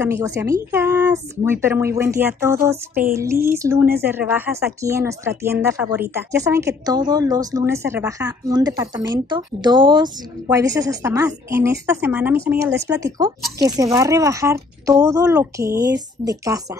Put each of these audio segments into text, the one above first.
Amigos y amigas, muy pero muy buen día a todos. Feliz lunes de rebajas aquí en nuestra tienda favorita. Ya saben que todos los lunes se rebaja un departamento, dos o hay veces hasta más. En esta semana, mis amigas, les platico que se va a rebajar todo lo que es de casa,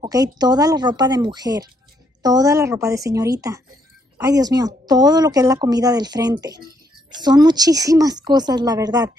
¿ok? Toda la ropa de mujer, toda la ropa de señorita. Ay, Dios mío, todo lo que es la comida del frente. Son muchísimas cosas, la verdad.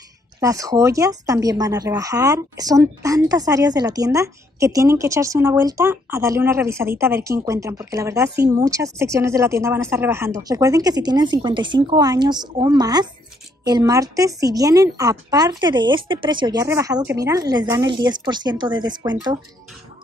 Las joyas también van a rebajar. Son tantas áreas de la tienda que tienen que echarse una vuelta a darle una revisadita a ver qué encuentran, porque la verdad sí, muchas secciones de la tienda van a estar rebajando. Recuerden que si tienen 55 años o más, el martes, si vienen aparte de este precio ya rebajado que miran, les dan el 10% de descuento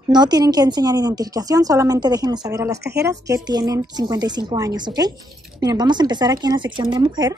no tienen que enseñar identificación, solamente déjenle saber a las cajeras que tienen 55 años, ¿ok? Miren, vamos a empezar aquí en la sección de mujer.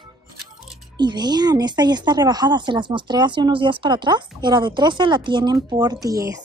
Y vean, esta ya está rebajada, se las mostré hace unos días para atrás. Era de 13, la tienen por 10.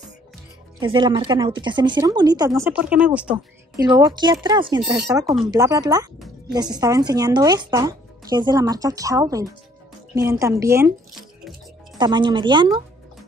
Es de la marca Náutica. Se me hicieron bonitas, no sé por qué me gustó. Y luego aquí atrás, mientras estaba con bla bla bla, les estaba enseñando esta, que es de la marca Calvin. Miren también, tamaño mediano.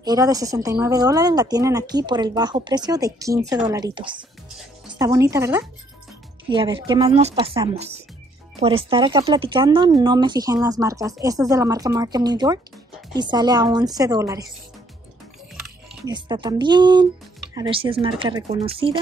Era de 69 dólares, la tienen aquí por el bajo precio de 15 dolaritos. Está bonita, ¿verdad? Y a ver, ¿qué más nos pasamos? Por estar acá platicando no me fijé en las marcas. Esta es de la marca Market New York y sale a 11 dólares. Esta también, a ver si es marca reconocida,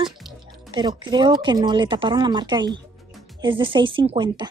pero creo que no, le taparon la marca ahí. Es de 6.50.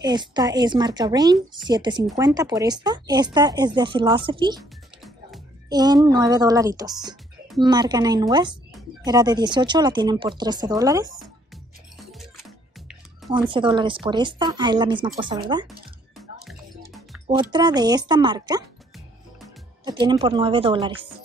Esta es marca Rain, 7.50 por esta. Esta es de Philosophy en 9 dolaritos. Marca Nine West, era de 18, la tienen por 13 dólares. 11 dólares por esta. Ah, es la misma cosa, ¿verdad? Otra de esta marca la tienen por 9 dólares.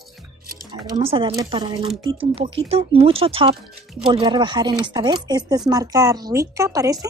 A ver, vamos a darle para adelantito un poquito. Mucho top volvió a rebajar en esta vez. Esta es marca rica, parece.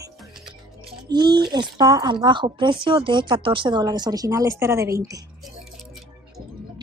Y está al bajo precio de 14 dólares. Original esta era de 20.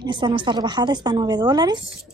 Esta no está rebajada, está a 9 dólares.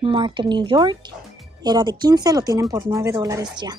Market New York era de 15, lo tienen por 9 dólares ya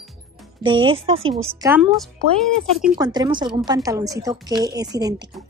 de estas si buscamos puede ser que encontremos algún pantaloncito que es idéntico.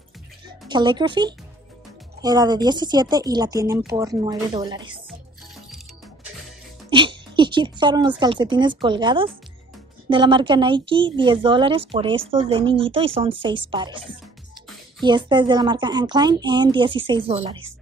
Calligraphy era de 17 y la tienen por 9 dólares. y fueron los calcetines colgados de la marca Nike, 10 dólares por estos de niñito y son 6 pares. Y este es de la marca Ancline en 16 dólares.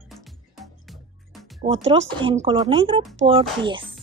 Otros en color negro por 10.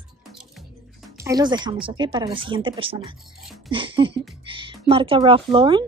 Ahí los dejamos, ¿ok? Para la siguiente persona. Marca Ralph Lauren.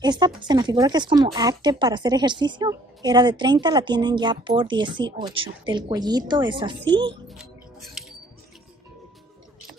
Esta se me figura que es como active para hacer ejercicio. Era de 30, la tienen ya por 18. Del cuellito es así.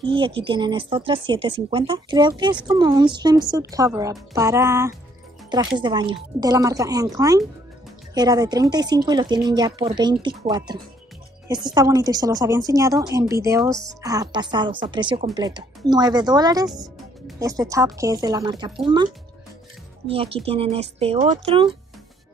Y aquí tienen esta otra, 7.50. Creo que es como un swimsuit cover-up para trajes de baño. De la marca Anne Klein. Era de 35 y lo tienen ya por 24. Este está bonito y se los había enseñado en videos ah, pasados a precio completo. 9 dólares. Este top que es de la marca Puma. Y aquí tienen este otro.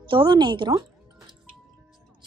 Todo negro.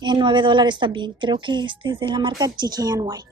En 9 dólares también. Creo que este es de la marca GKNY.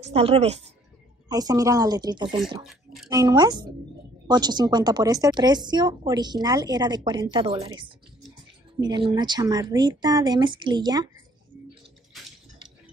Está al revés. Ahí se miran las letritas dentro. En West, 8.50 por este. El precio original era de 40 dólares. Miren, una chamarrita de mezclilla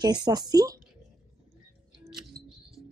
que es así.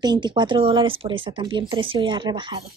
24 dólares por esa, también precio ya rebajado.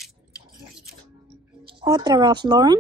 Otra Ralph Lauren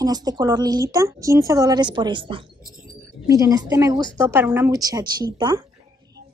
en este color lilita, 15 dólares por esta. Miren, este me gustó para una muchachita.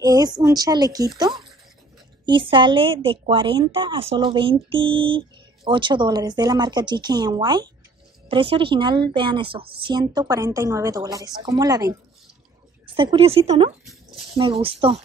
Es un chalequito y sale de 40 a solo 28 dólares de la marca GKNY. Precio original, vean eso, 149 dólares. ¿Cómo la ven? Está curiosito, ¿no? Me gustó.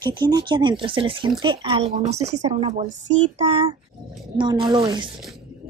¿Qué tiene aquí adentro? Se le siente algo. No sé si será una bolsita. No, no lo es.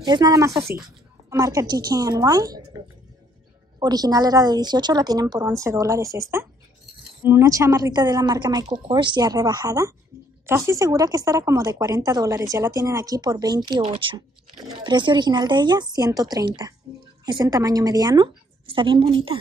Es nada más así. La marca GKNY. Original era de 18, la tienen por 11 dólares esta. Una chamarrita de la marca Michael Kors ya rebajada. Casi segura que esta era como de 40 dólares. Ya la tienen aquí por 28. Precio original de ella, 130. Es en tamaño mediano. Está bien bonita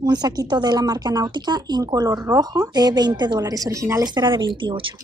un saquito de la marca Náutica en color rojo de 20 dólares. Original este era de 28.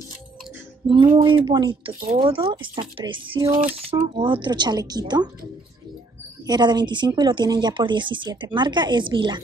Muy bonito todo, está precioso. Otro chalequito. Era de 25 y lo tienen ya por 17. Marca es Vila.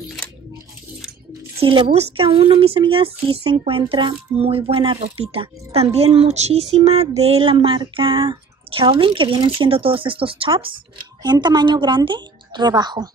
Si le busca uno, mis amigas, sí se encuentra muy buena ropita. También muchísima de la marca Calvin, que vienen siendo todos estos tops en tamaño grande, rebajó.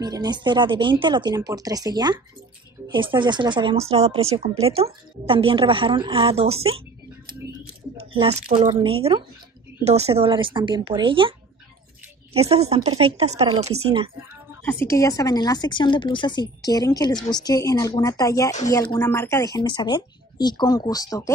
Miren, este era de 20, lo tienen por 13 ya. Estas ya se las había mostrado a precio completo. También rebajaron a 12. Las color negro, 12 dólares también por ella. Estas están perfectas para la oficina. Así que ya saben, en la sección de blusas, si quieren que les busque en alguna talla y alguna marca, déjenme saber. Y con gusto, ¿ok?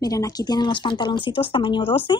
Miren, aquí tienen los pantaloncitos tamaño 12.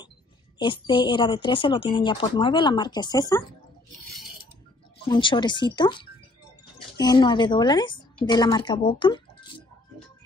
Este era de 13, lo tienen ya por 9. La marca es esa un chorecito en 9 dólares de la marca Boca.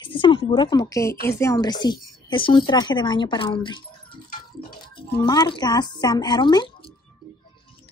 Este se me figura como que es de hombre, sí. Es un traje de baño para hombre. Marca Sam Edelman.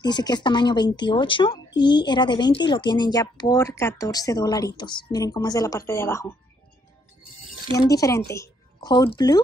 Dice que es tamaño 28 y era de 20 y lo tienen ya por 14 dolaritos. Miren cómo es de la parte de abajo. Bien diferente. Code Blue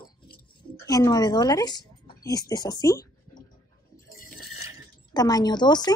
en 9 dólares. Este es así. Tamaño 12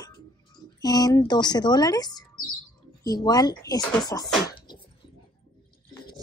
en 12 dólares. Igual este es así.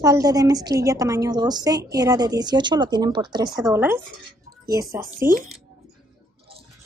Falda de mezclilla tamaño 12 era de 18, lo tienen por 13 dólares. Y es así.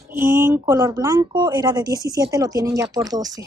En color blanco era de 17, lo tienen ya por 12.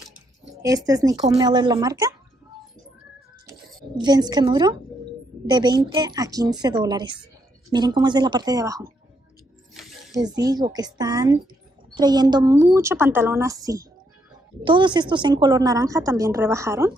Este es Nicole Miller la marca. Vince Camuro de 20 a 15 dólares. Miren cómo es de la parte de abajo. Les digo que están trayendo mucho pantalón así. Todos estos en color naranja también rebajaron.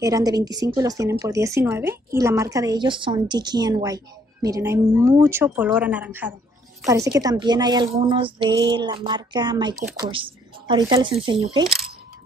Eran de 25 y los tienen por 19. Y la marca de ellos son DKNY. Miren, hay mucho color anaranjado. Parece que también hay algunos de la marca Michael Kors. Ahorita les enseño, ¿ok?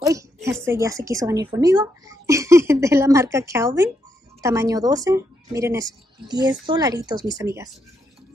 Uy, este ya se quiso venir conmigo. de la marca Calvin, tamaño 12. Miren eso, 10 dolaritos, mis amigas.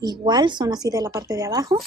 Igual son así de la parte de abajo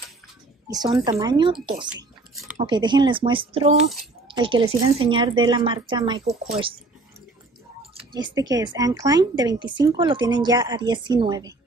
y son tamaño 12. Ok, déjenles muestro el que les iba a enseñar de la marca Michael Kors. Este que es Anne Klein de 25 lo tienen ya a 19.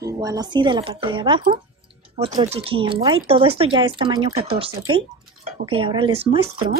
Igual así de la parte de abajo. Otro GKNY. Todo esto ya es tamaño 14, ¿ok? Ok, ahora les muestro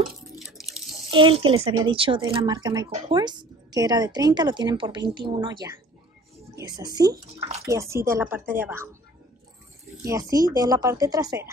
el que les había dicho de la marca Michael Kors, que era de 30, lo tienen por 21 ya. Es así y así de la parte de abajo. Y así de la parte trasera.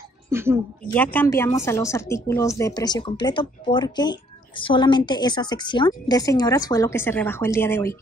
Ya cambiamos a los artículos de precio completo porque solamente esa sección de señoras fue lo que se rebajó el día de hoy.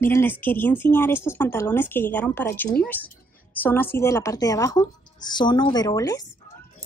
Miren, les quería enseñar estos pantalones que llegaron para juniors. Son así de la parte de abajo, son overoles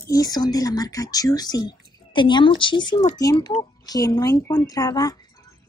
y son de la marca Juicy. Tenía muchísimo tiempo que no encontraba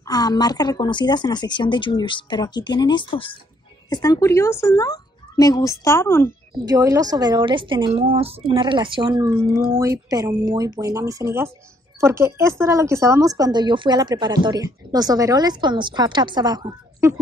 a marcas reconocidas en la sección de juniors, pero aquí tienen estos. Están curiosos, ¿no? Me gustaron yo y los overoles tenemos una relación muy, pero muy buena, mis amigas, porque esto era lo que usábamos cuando yo fui a la preparatoria. Los overoles con los crop tops abajo.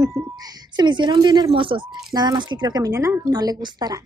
Se me hicieron bien hermosos, nada más que creo que a mi nena no le gustará.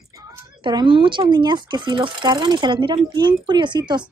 Pero hay muchas niñas que sí los cargan y se las miran bien curiositos.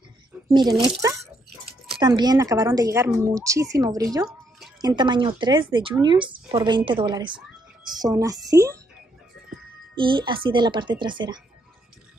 Miren esta, también acabaron de llegar muchísimo brillo en tamaño 3 de juniors por 20 dólares. Son así y así de la parte trasera.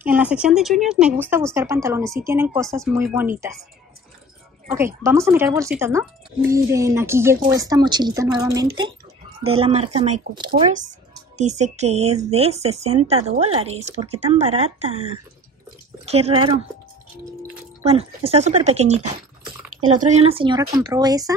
En la sección de juniors me gusta buscar pantalones, y tienen cosas muy bonitas. Ok, vamos a mirar bolsitas, ¿no? Miren, aquí llegó esta mochilita nuevamente de la marca Michael Kors. Dice que es de 60 dólares. ¿Por qué tan barata? Qué raro. Bueno, está súper pequeñita. El otro día una señora compró esa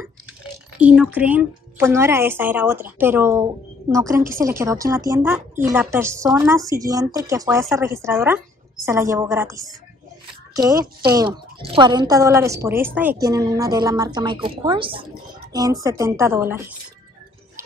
y no creen, pues no era esa, era otra. Pero no creen que se le quedó aquí en la tienda y la persona siguiente que fue a esa registradora se la llevó gratis. Qué feo. 40 dólares por esta y tienen una de la marca Michael Kors en 70 dólares.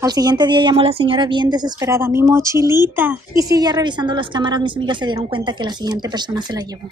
Al siguiente día llamó la señora bien desesperada, mi mochilita. Y sí, ya revisando las cámaras, mis amigas se dieron cuenta que la siguiente persona se la llevó.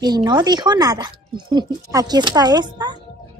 Y no dijo nada. Aquí está esta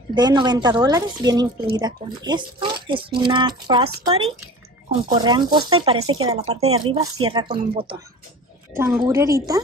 de 90 dólares, bien incluida con esto. Es una crossbody con correa angosta y parece que de la parte de arriba cierra con un botón. Cangurerita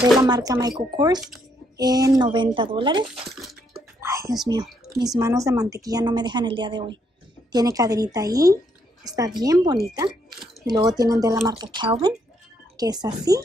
de la marca Michael Kors en 90 dólares. Ay, Dios mío, mis manos de mantequilla no me dejan el día de hoy. Tiene cadenita ahí, está bien bonita. Y luego tienen de la marca Calvin, que es así.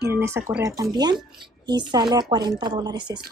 Miren esa correa también. Y sale a 40 dólares esta.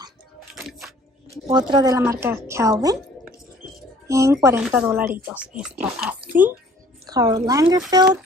Otra de la marca Calvin en 40 dolaritos. Está así. Carl Langerfeld,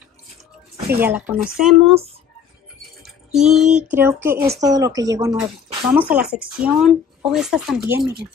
que ya la conocemos. Y creo que es todo lo que llegó nuevo. Vamos a la sección. Oh, estas también, miren.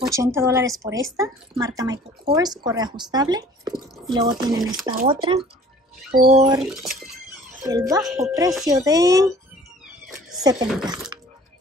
80 dólares por esta. Marca Michael Kors, corre ajustable. Y luego tienen esta otra por el bajo precio de 70.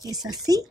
Es así.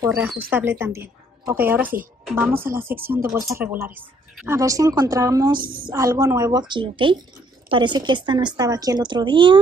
Corre ajustable también. Ok, ahora sí. Vamos a la sección de bolsas regulares. A ver si encontramos algo nuevo aquí, ¿ok? Parece que esta no estaba aquí el otro día.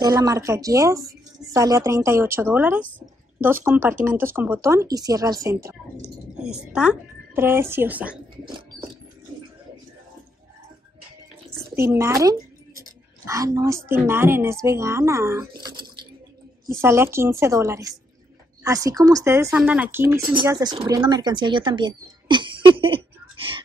De la marca Guess. Sale a 38 dólares. Dos compartimentos con botón y cierra al centro. Está preciosa. Stimaren. Ah, no, Stimaren es vegana. Y sale a 15 dólares. Así como ustedes andan aquí, mis amigas, descubriendo mercancía, yo también.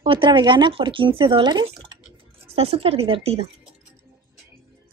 Otra vegana por 15 dólares. Está súper divertido.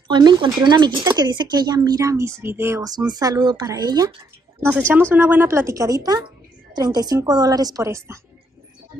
Hoy me encontré una amiguita que dice que ella mira mis videos. Un saludo para ella. Nos echamos una buena platicadita. 35 dólares por esta.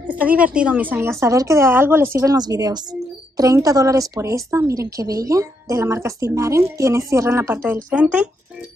Está divertido, mis amigas, saber que de algo les sirven los videos. 30 dólares por esta, miren qué bella, de la marca Steve Madden. Tiene cierre en la parte del frente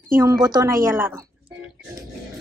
y un botón ahí al lado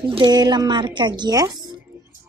de la marca Yes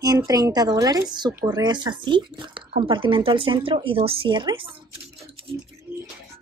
en 30 dólares. Su correa es así, compartimento al centro y dos cierres.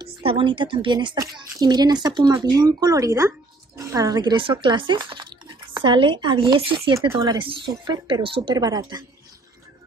Está bonita también esta. Y miren esta puma bien colorida para regreso a clases. Sale a 17 dólares, súper, pero súper barata.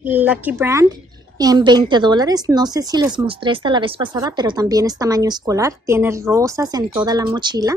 Lucky Brand en 20 dólares. No sé si les mostré esta la vez pasada, pero también es tamaño escolar. Tiene rosas en toda la mochila.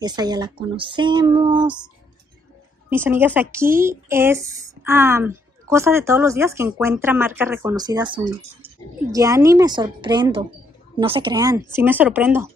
Esa ya la conocemos. Mis amigas, aquí es cosa de todos los días que encuentra marcas reconocidas. Ya ni me sorprendo. No se crean, sí me sorprendo.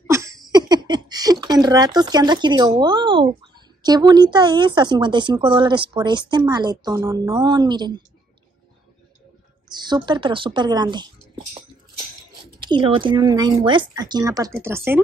en ratos que ando aquí digo, wow, qué bonita es a 55 dólares por este maletón. No, miren. Súper, pero súper grande. Y luego tiene un Nine West aquí en la parte trasera.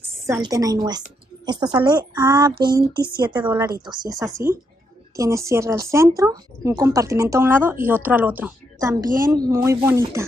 Salte Nine West. Esta sale a 27 dolaritos y es así. Tiene cierre al centro, un compartimento a un lado y otro al otro. También muy bonita.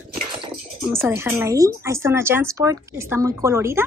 Vamos a dejarla ahí. Ahí está una Jansport, está muy colorida.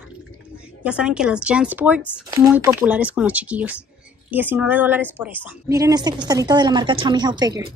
Ya saben que las Jansports muy populares con los chiquillos. 19 dólares por esa. Miren este costalito de la marca Tommy Hilfiger.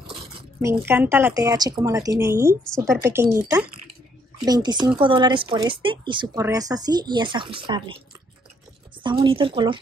Me encanta la TH como la tiene ahí, súper pequeñita. 25 dólares por este y su correa es así y es ajustable. Está bonito el color.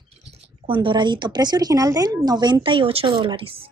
Con doradito. Precio original de 98 dólares.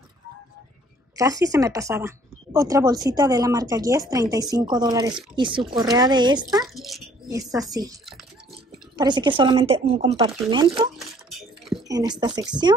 Casi se me pasaba. Otra bolsita de la marca Yes, 35 dólares. Y su correa de esta es así. Parece que es solamente un compartimento en esta sección.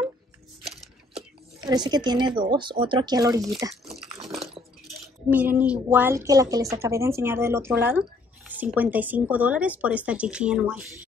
Parece que tiene dos. Otro aquí a la orillita. Miren, igual que la que les acabé de enseñar del otro lado. 55 dólares por esta GKNY.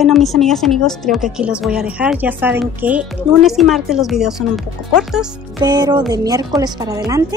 Bueno, mis amigas y amigos, creo que aquí los voy a dejar. Ya saben que lunes y martes los videos son un poco cortos, pero de miércoles para adelante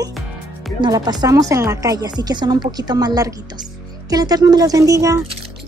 nos la pasamos en la calle, así que son un poquito más larguitos. Que el Eterno me los bendiga.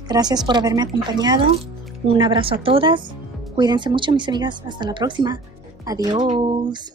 Gracias por haberme acompañado. Un abrazo a todas. Cuídense mucho, mis amigas. Hasta la próxima. Adiós.